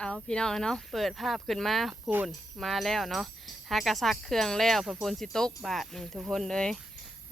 เอาพี่น้องเนาะเปิดภาพขึ้นมาพูนมาแล้วเนาะหากระซักเครื่องแล้วพอพูนสิตกบาทนี่ทุกคนเลย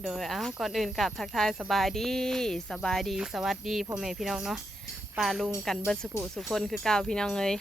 โดยเอาก่อนอื่นกับทักทายสบายดีสบายดีสวัสดีพ่อแม่พี่น้องเนาะป้าลุงกันเบิดสุขุสุคนคือเก่าพี่น้องเลย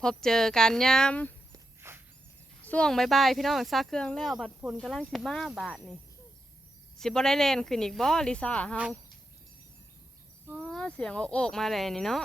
พบเจอกันยามช่วงบายๆพี่น้องซักเครื่องแล้วบัดพลกำลังสิมาบาทนี่สิบ่ได้เล่นขึ้นอีกบ่ลิซ่าเฮาอ๋อเสียงโอกมาเลยนี่เนาะ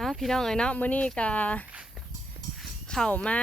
อะพี่น้องเอ้ยเนาะมื้อนี้กาเข้ามา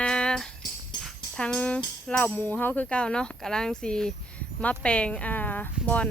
ทางเหล่าหมูเฮาคือเก่าเนาะกำลังสีมาแปลงอ่าบอน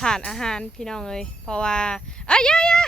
ฐานอาหารพี่น้องเอ้ยเพราะว่าอ้ายยายา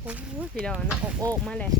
โอ้พี่น้องเนาะอกโอกมาเลย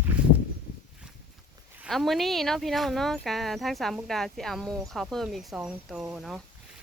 อะมื้อนี้เนาะพี่น้องเนาะกาทางสามมุกดาสิเอาหมูเขาเพิ่มอีกสองโตวเนาะ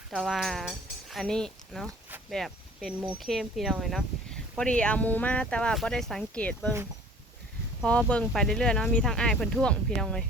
แต่ว่าอันนี้เนาะแบบเป็นหมูเข้มพี่น้องเอ้ยเนาะพอดีเอาหมูมาแต่ว่าบ่ได้สังเกตเบิ่ง พอเบิ่งไปเรื่อยๆเนาะมีทั้งอ้ายเพิ่นท่วงพี่น้องเลย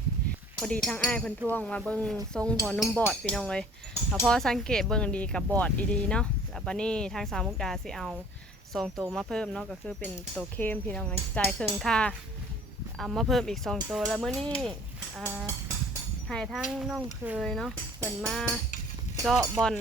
พอดีทั้งอ้ายเพิ่นท่วงมาเบิ่งทรงหัวนมบอดพี่น้องเลยแล้วพอสังเกตเบิ่งดีกับบอดดีๆเนาะแล้วบัดนี้ทางสามมุกดาสิเอาสองตัวมาเพิ่มเนาะก็คือเป็นตัวเข้มพี่น้องเลยจ่ายเครื่องค่าเอามาเพิ่มอีกสองตัวแล้วเมื้อนี้อ่าให้ทั้งน้องเคยเนาะเพิ่นมาเจาะบอล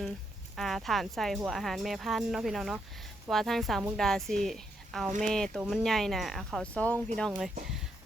อ่าฐานใส่หัวอาหารแม่พันธุ์เนาะพี่น้องเนาะว่าทางสามมุกดาสิ เอาแม่ตัวมันใหญ่น่ะเอาเขาซ่องพี่น้องเลย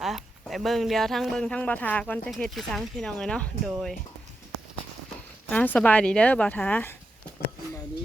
อะไปเบิ่งเดียวทั้งเบิ่งทั้งบาทาก่อนจะเฮ็ดพี่สังพี่น้องเลยเนาะโดยอะสบายดีเด้อบาทามาดี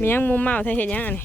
มียังมุมเมาเธอเห็นยังอันนี้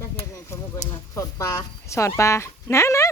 จะเห็นไงผมก็มาสดปลาสอนปลานะนะ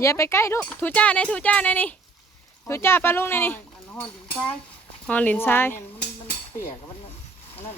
อย่าไปใกล้ลูกทูจ้าในทูจ้าในนี่ทูจ้าปลาลุงในนี่อันห้อนดินทรายฮอนลินทรายมันมันเปียกมันอันนั้น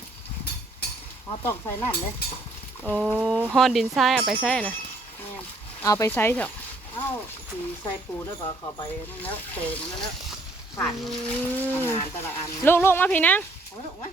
เขาต้องใส่น้ำเลย โอ้ฮอนดินทรายเอาไปใส่นะแม่เอาไปใส่เถอะเอาสีใส่ปูแล้วก็เข้าไปนั่นแล้วเตะนั่นแล้วผ่านอือามหารแต่ละอันลูกลูกมาพี่นะเอาไว้เอาไว้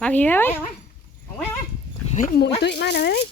มาพี่ไว้เอาไว้ไว้เอาไว้เอาไว้เฮ้ยหมูตุ้ยมาเลย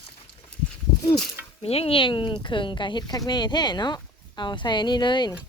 อื้อมียังเงียงเขิงกับเฮ็ดคักแน่แท้เนาะเอาใส่อันนี่เลยนี่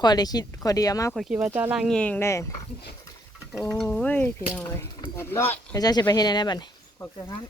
ขอได้คิดขอเดียวมากขอคิดว่าเจ้าล่างเงียงได้โอ้ยพี่น้องเอ้ยเรียบร้อยแล้วเจ้าสิไปเฮ็ดได้บัดนี้พอแค่นั้น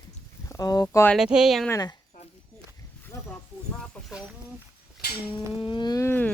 โอ้กอยเลยเทยังนั่นน่ะตามที่พูดแล้วก็ปูมาผสมอืม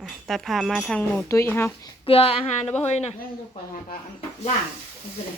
อะตัดผ่านมาทางหมูตุ้ยเฮาเกลืออาหารแล้วบ่เฮ้ยน่ะนี่ยกไปหาตาอันย่างนี่เป็นไง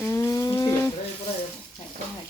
อืเปียมกเลยก็ได้ใส่ก็ให้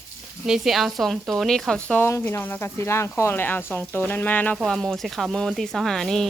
นี่สิเอาสองตัวนี่เขาซองพี่น้องแล้วก็สิล่างคอกเลยเอาสองตัวนั่นมาเนาะเพราะว่าหมูสิเขาเมื่อวันที่25นี่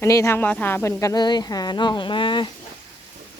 อันนี้ทางบ่าวทาเพิ่นก็เลยหาน้องมา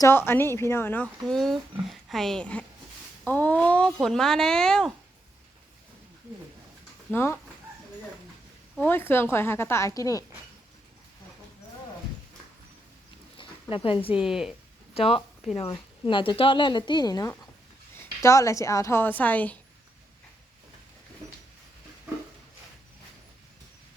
เจาะอันนี้พี่น้องเนาะอือให้ให้ โอ้ผลมาแล้ว เนาะโอ้ยเครื่องข่อยหากระต่ายกินนี่แล้วเพิ่นสิเจาะพี่น้องน่าจะเจาะแล้วละตี้นี่เนาะเจาะแล้วสิเอาทอใส่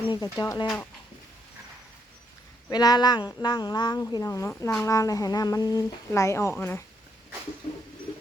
นนี้ก็เจาะแล้ว เวลาล่างล่างล่างพี่น้องเนาะล่างล่างเลยให้น้ำมันไหลออกนะ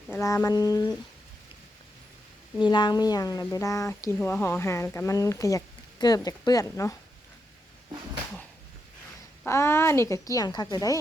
เวลามัน มีล่างไม่ยังนะเวลากินหัวหออหารกับมันขยักเกิบจากเปื้อนเนาะป้านี่ก็เกี่ยงคักเลยได้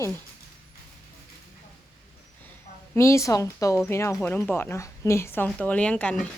มีสองโตพี่น้องหัวนมบอดเนาะนี่สองโตเลี้ยงกันนี่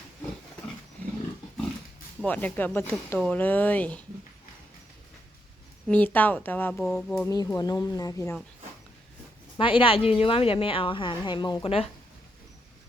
บอดจะเกือบเบิดทุกโตเลย มีเต้าแต่ว่าโบโบมีหัวนมนะพี่น้อง มาอีดายืนอยู่ว่าเดี๋ยวแม่เอาอาหารให้โมก็เด้อ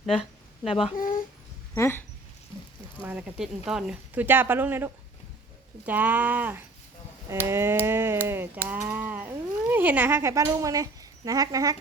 เด้อได้บ่ฮะ มาแล้วก็ติดอันต้อนเนี่ยทุจ้าปลาลุงเลยลูกทุจ้า เออจ้าเอ้ยเห็นหนาฮักไข่ปลาลุงมั้งเนี่ยหนาฮักหนาฮัก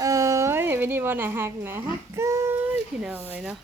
เอ้ยเห็นไม่ดีบ่หนาฮักหนาฮักเก้ยพี่น้องเลยเนาะ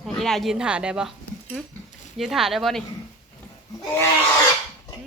ให้อีดายืนถ่าได้บ่ยืนถ่าได้บ่นี่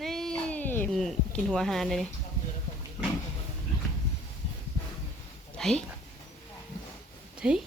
นี่กินหัวหารเลยเฮ้ยเฮ้ย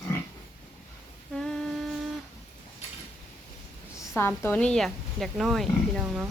สามตัวนี่อยากอยากน้อยพี่น้องเนาะ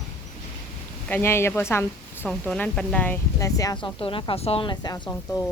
กะใหญ่จะพอซ้ำสองตัวนั่นปันไดและสิเอาสองตัวนั่นขาวซองและสิเอาสองตัว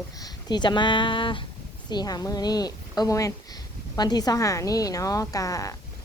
ที่จะมาสี่หามือนี่เออโมเมนต์วันที่สหานี่เนาะกะ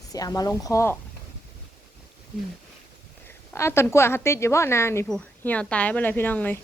สิเอามาลงคอก อะต้นกล้วยฮัตติดอยู่บ่นางนี่ผู้เหี่ยวตายไปเลยพี่น้องเลย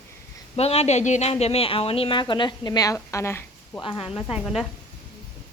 เบิ่งอะเดี๋ยวยืนนะเดี๋ยวแม่เอาอันนี้มาก่อนเด้อเดี๋ยวแม่เอาเอานะหัวอาหารมาใส่ก่อนเด้อ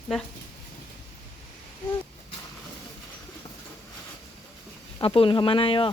เด้อเอาปูนเข้ามาในบ่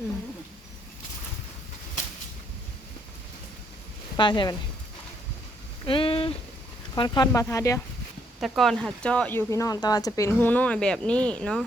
อืมปลาใช่ปะเนี่ยอืมคอนคอนๆบาทาเดียว แต่ก่อนหัดเจาะอยู่พี่น้องแต่ว่าจะเป็นหูน้อยแบบนี้เนาะ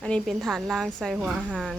อันนี้เป็นฐานรางใส่หัวอาหาร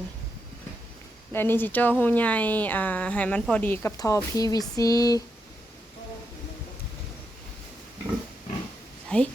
และนี่จิเจาะหูใหญ่อ่าให้มันพอดีกับท่อ PVC เฮ้ย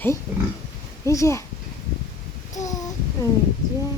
เฮ้ยนี่เจ้อืมเจ้า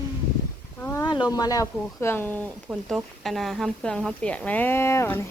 อ่าลมมาแล้วผูเครื่องฝนตกอันน่ะห้ามเครื่องเขาเปียกแล้วอันนี้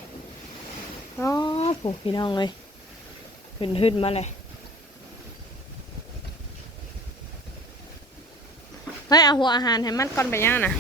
อ๋อผูพี่น้องเลย ขึ้นหึ้นมาเลยเฮ้ยเอาหัวอาหารให้มันก่อนไปย่างนะ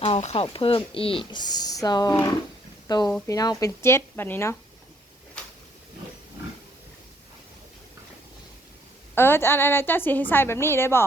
เอาเขาเพิ่มอีกสองโตวพี่น้องเป็นเจ็ดแบบนี้เนาะเอออันอะไรเจ้าสีให้ใส่แบบนี้ได้บ่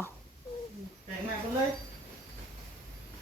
แข่งใหม่กันเลย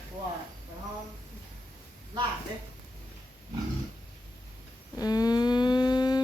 เพราะว่าเราลากเด้ อืม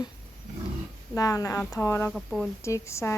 ด่างนะเอาทอแล้วก็ปูนจิกใส่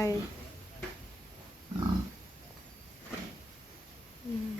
อืม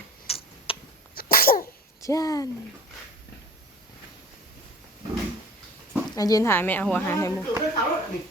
จ้านอะยืนถ่ายไหมเอาหัวหาให้บุจุดด้วยเขาแล้วนี่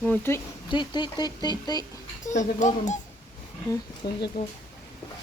หมูตุ้ยตุ้ยตุ้ยตุ้ยตุ้ยตุ้ยเชิญจะโก้คุณหืมเชิญจะโก้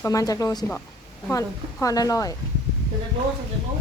ประมาณจักโลสิบอก ฮอดฮอดละร้อยเชิญจะโก้เชิญจะโก้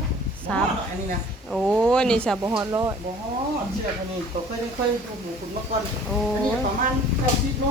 สามอันนี้นะโอ้ยนี่สาบฮอดร้อยบ่ฮอดเชื่อคนนี้ตัวเคยได้เคยถูกหมูคุณมาก่อนโอ้อันนี้ยประมาณเก้าสิบโล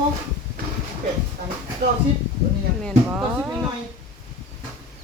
เป็ดอันเก้าสิบอันนี้นะแม่นบ่เก้าสิบนิดหน่อย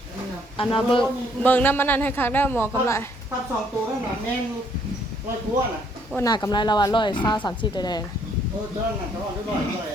อันนี้นะอันน่ะเบิ่งเบิ่งน้ำมันนั่นให้คักได้หมอกำไรภาพสองตัวนั่นน่ะแม่งร้อยตัวน่ะว่าน่ากำไรละวันร้อยเศร้าสามสิบได้เลยโอ้ตัวนั้นน่ะเขาบอกได้ร้อยร้อย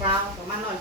ซาวประมาณร้อย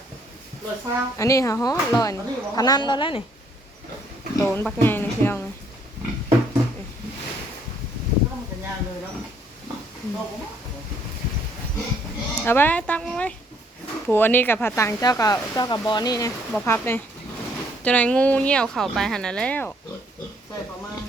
ร้อยซาวอันนี้ฮะฮอร้อยนี่ขนาดร้อยแล้วนี่ โตนบักไงนี่พี่น้องนี่ถ้ามันกันยากเลยเนาะเอาไปตักมาไว้ผัวนี่กับผาตังเจ้ากับเจ้ากับบอนี่เนี่ยบอพับเนี่ยจะได้งูเงี้ยวเข่าไปหันน่ะแล้วใส่ประมาณ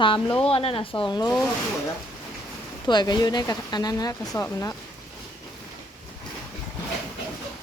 สามโลอันนั้นน่ะสองโลโลสวก็อยู่ในกระอันนั้นนะกระสอบมันแล้ว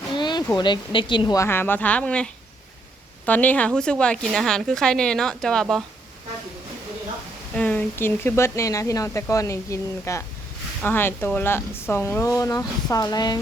อืมผูได้ได้กินหัวหาบอท้ามึงเนี่ย ตอนนี้ค่ะรู้สึกว่ากินอาหารคือใครเน่เนาะจะว่าบอถ้ากินตัวนี้เออกินคือเบิดเนี่ยนะพี่น้องแต่ก่อนนี่กินกะเอาหายตัวละสองโลเนาะเสาแรง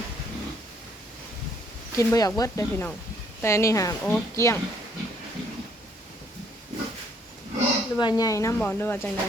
กินบ่อยากเบิดเลยพี่น้อง แต่อันนี่หาโอ้เกลี้ยงหรือว่าใหญ่น้ำบ่หรือว่าจังใด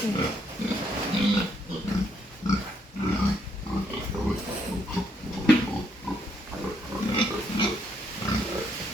อืมอืม โอ้ยเ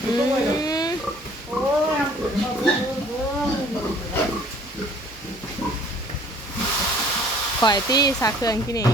อา ข่อยที่ซาเครื่องที่นี้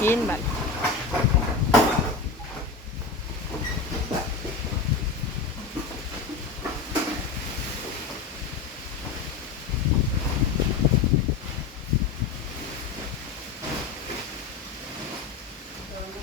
กินแบบ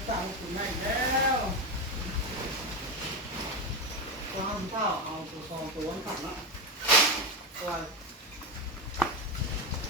ต่างคุณได้แล้วก็ห้ามข้าวเอาตัวสองตัวนี่ก่อนนะตัว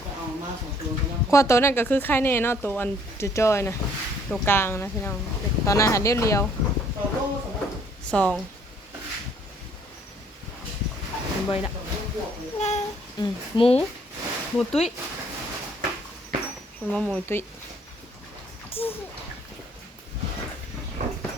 จะเอามาสอง ตัวใช่ไหมขวดตัวนั้นก็คือไข่เน่เนาะตัวอันจะจอยนะตัวกลางนะพี่น้อง ตอนนั้นหันเรียวเรียวสองโลสำหรับๆสองเบยนะอืมหมูหมูตุ้ยมันมาหมูตุ้ย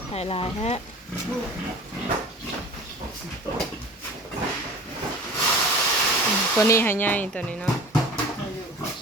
หายลายฮะตัวนี้หายใหญ่ตัวนี้เนาะ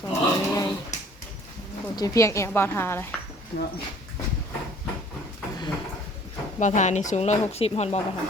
สองตัวนี้ใหญ่โอ้จีเพียงเอียบาทาเลยเนาะบาทานี่สูงร้อยหกสิบฮอนบอบาทา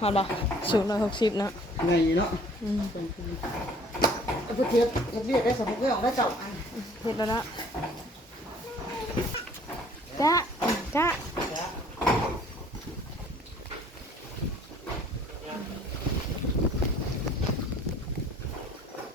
ฮอนบอสูงร้อยหกสิบนะไงเนาะอืมเป็นคือเอาไปเทียบเรียกได้สมมติว่าได้เจ้าอันเฮ็ดแล้วละจ้าจ้า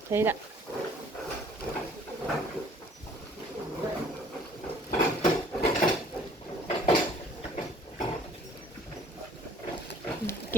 เฮ้ยละ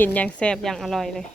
กินอย่างแซ่บอย่างอร่อยเลย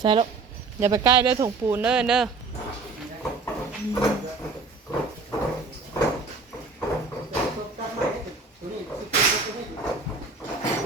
ใช่แล้วอย่าไปใกล้เด้อถุงปูนเด้อเด้อ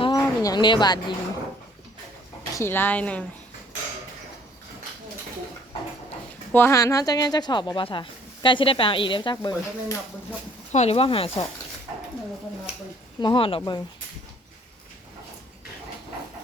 อ๋อเป็นอย่างเนี้ยบาดยิง ขี่ไล่หนึ่งหัวหารเขาจะแง่จักสอบบ่ปะท่ะใกล้ชิได้ไปเอาอีกเดี๋ยวจักเบิ่งถ้าเบิรับหอดหรือว่าหาสอบเอบมาหอดดอกเบิ่ง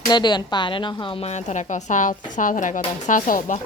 ได้เดือนปลายแล้วเนาะเอามาท่าไหรก็เศร้าเศร้าท่าไหรก็ต้อเศร้าสอบบ่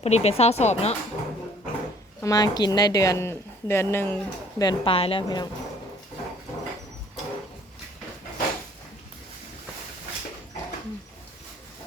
พอดีเป็นเศร้าสอบเนาะมากินได้เดือนเดือนหนึ่งเดือนปลายแล้วพี่น้อง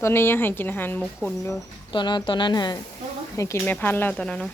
ตัวนี้ยังให้กินอาหารหมุกคุณอยู่ตัวนั้นตัวนั้นฮะให้กินแม่พันธุ์แล้วตัวนั้นเนาะ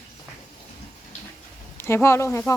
ให้พ่อลูกให้พ่อ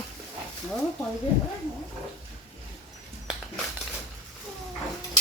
เออคอยเด้อ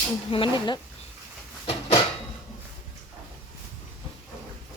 อืมให้มันดิดแล้ว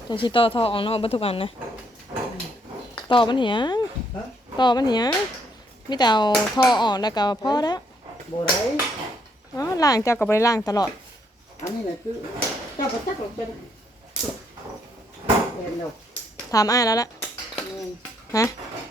ตัวชิต่อท่อออกนอกเบัทุกอันนะต่อมันเหียงฮะต่อมันเหียงมีแต่เอาท่อออกแล้วก็พอแล้วบ่ได้อ๋อล้างเจ้าก็บ่ไปล้างตลอดอันนี้น่ะคือ เจ้าก็จักว่าเป็นเป็นดอกถามอ้ายแล้วละอืมฮะ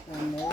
อันนี้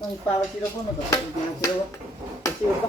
ต้องปลาไปสิโลคนละแบบมาสิโลสิโลก็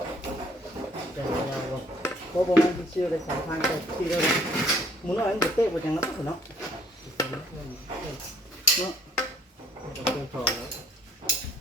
แต่ยาวบ่เพราะบ่มันสิสิโลได้สามทางแต่สิโลหมุนเอาอันบ่เตะบ่จังนั้นเนาะเนาะสามทางที่ก็เลยเห็นยัง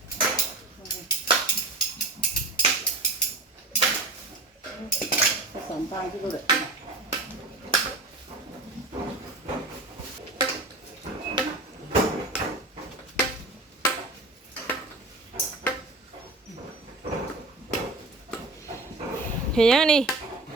นี่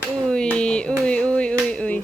อุ้ยอุ้ยอุ้ยอุ้ยอุ้ย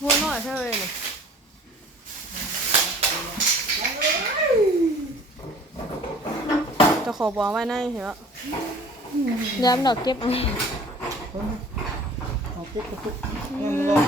หัวหน่อยเท่าเลยนี่จะขอ บอกไว้ในเห็นปะย้ำดอกเก็บเอาเอาปุ๊บปุ๊บงั้นลอง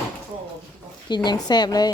กินยังแซ่บเลย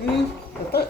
อืมเต้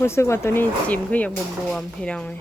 รู้สึกว่าตัวนี้จิ้มคืออยากบวมๆพี่น้องเลย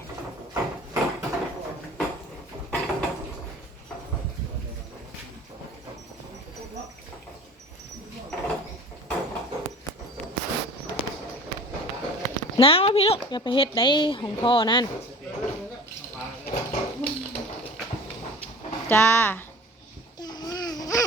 น้ำมาพี่ลูกอย่าไปเฮ็ดได้ของพ่อนั่น จ้า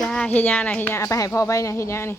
จ้าเฮ็ดยาน่ะเฮ็ดยาเอาไปให้พ่อไว้นะเฮ็ดยานี่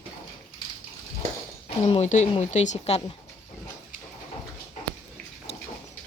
นี่หมุยตุ้ยหมุยตุ้ยสิกัดนะ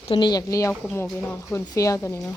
ตัวนี้อยากเลี้ยวกูหมูพี่น้องคุณเฟี้ยวตัวนี้เนาะ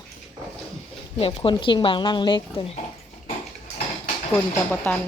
แบบคนคิงบางร่างเล็กตัวนี้คุณจับตัน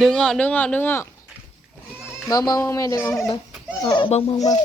ดึงออกดึงออกดึงออกเบิ้งเบิ้งเบิ้งแม่ดึงออกเบิ้งเออเบิ้งเบิ้งเบิ้ง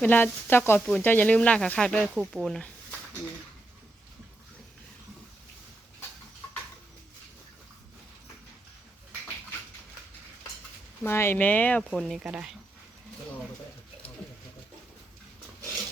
เวลาเจ้ากอดปูนเจ้าอย่าลืมลากขาขาดด้วยครูปูนนะมาอีกแล้วผลนี้ก็ได้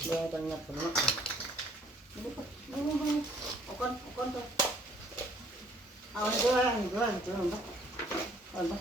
เดี๋ยว จะงับผมเนาะเอาก้อนเอาก้อนตัวเอาให้ด้วยให้ด้วยให้ด้วยเอาไป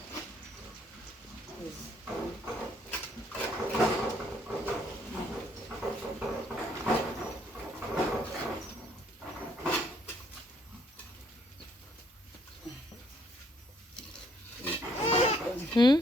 หืม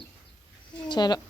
ใช่แล้ว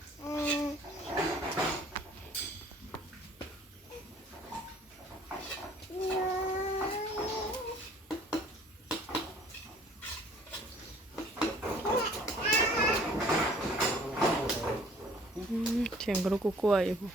อืมเสีย งกระลุกกลัวๆอยู่พู้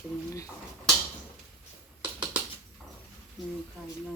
เป็นมีไข่ใน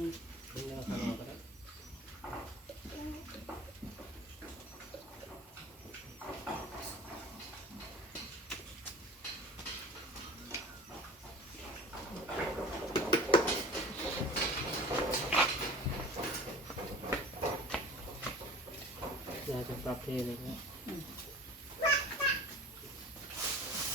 อยากจะปรับเทเลยนะ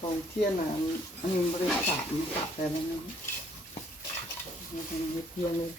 ของเทียนน่ะอันนี้บริษัทแต่มันไม่ไม่เป็นเทียนเลย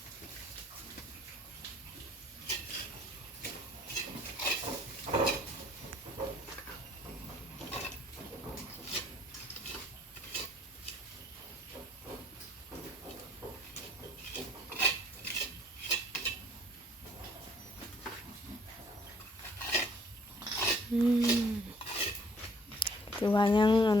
คือว่ายังอัน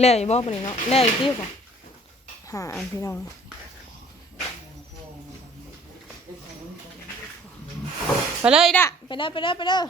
แล่อยู่บ่ปานนี้เนาะแล่อยู่ที่บ่หาอันพี่น้องไปเลยด่ะไปเลยไปเลยไปเลย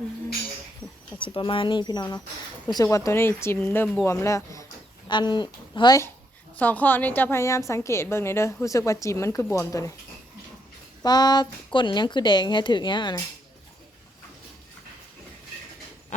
อืมก็สิประมาณนี้พี่น้องเนาะรู้สึกว่าตัวนี้จิมเริ่มบวมแล้ว อันเฮ้ยสองข้อนี่จะพยายามสังเกตเบิ่งหน่อยเด้อรู้สึกว่าจิมมันคือบวมตัวนี้ป้าก้นยังคือแดงแค่ถึงยังอะนะ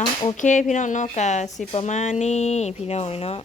อะโอเคพี่น้องเนาะกะสิประมาณนี้พี่น้องเนาะ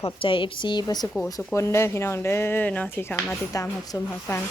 ขอบใจ FC เบอร์สกุสุคนเด้อพี่น้องเด้อเนาะที่เข้ามาติดตามรับชมรับฟัง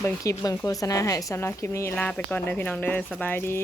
เบิ่งคลิปเบิ่งโฆษณาให้สำหรับคลิปนี้ลาไปก่อนเด้อพี่น้องเด้อสบายดี